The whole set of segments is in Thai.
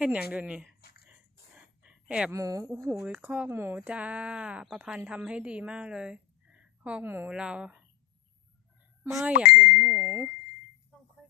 เห็นอย่างเดียวนี่แอบหมูโอ้โหคอกหมูจ้า ประพันธ์ทำให้ดีมากเลย คอกหมูเรา ไม่อยากเห็นหมูต้องค่อย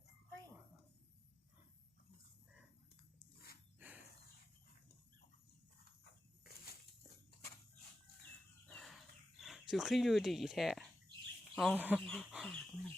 สุขีอยู่ดีแท้ อ๋อๆ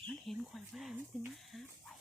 มันเห็นข่อยบ่ได้มันสิมาหาข่อย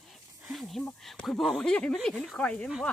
นั่นเห็นบ่ข่อยบอกว่าใหญ่มันเห็นข่อยเห็นบ่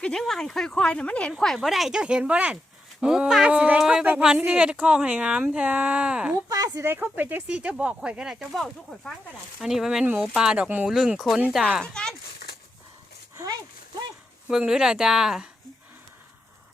ก็ยังว่าให้ค่อยๆน่ะมันเห็นข่อยบ่ได้เจ้าเห็นบ่นั่นหมูป่าสิได้เข้าโอ้ยไปประพันธ์จัคืงอซี่เฮ็ดคอกให้งามแท้หมูป่าสิได้เข้าไปจังซี่เจ้าบอกข่อยก็ได้เจ้าบอกทุกข่อยฟังก็ได้อันนี้มันเป็นหมูปลาดอกหมูลึงค้นจ้ากันเฮ้ยเฮ้ยเบิ่งดูล่ะจ้า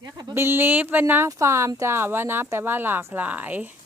เดี๋ยวข่อยเบิ่ง believe ว่านะฟาร์มจ้าว่านะแปลว่าหลากหลายสิ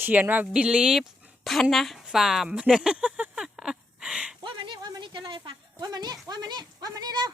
เขียนว่า believe พันนะฟาร์มว่ามันนี่ว่ามันนี่จะอะไรฝากว่ามันนี่ว่ามันนี่ว่ามันนี่แล้ว